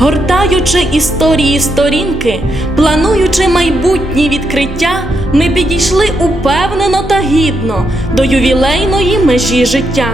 Гортаючи історії сторінки, плануючи майбутні відкриття, ми підійшли упевнено та гідно до ювілейної межі життя.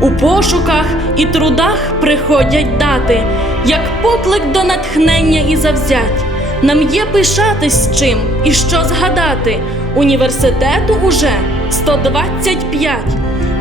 У пошуках і трудах приходять дати, як поклик до натхнення і завзять. Нам є пишатись чим і що згадати. Університету уже 125.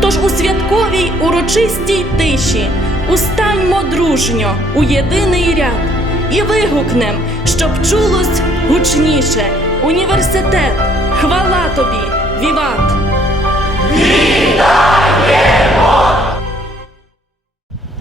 Тож у святковій урочистій тиші устаньмо дружньо у єдиний ряд і вигукнем, щоб чулось гучніше. Університет, хвала тобі, віват! Вітаємо!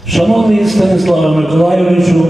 Шановний Станіславе Миколайовичу,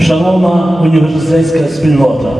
шановна університетська спільнота,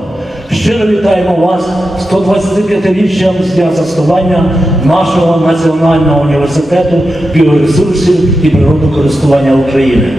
щиро вітаємо вас 125-річчям з дня заснування нашого Національного університету біоресурсів і природокористування України.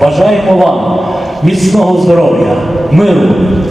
Бажаємо вам міцного здоров'я, миру,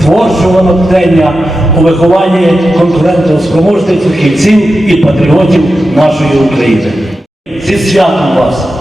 творчого натхнення у вихованні конкурентоспроможних фахівців і патріотів нашої України. Зі святом вас!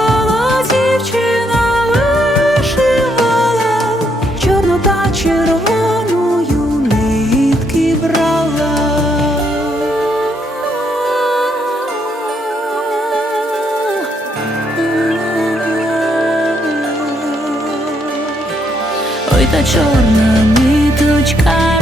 чорна ниточка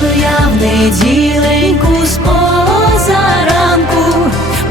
Встану я в неділеньку з позаранку,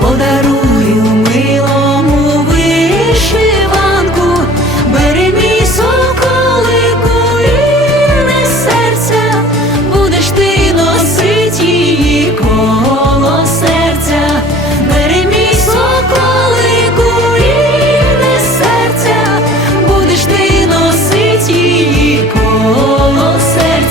подарую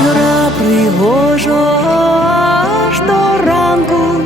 вечора пригожо аж до ранку.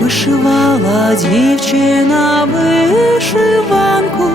Вишивала дівчина вишиванку,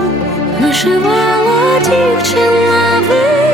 вишивала дівчина, вишивала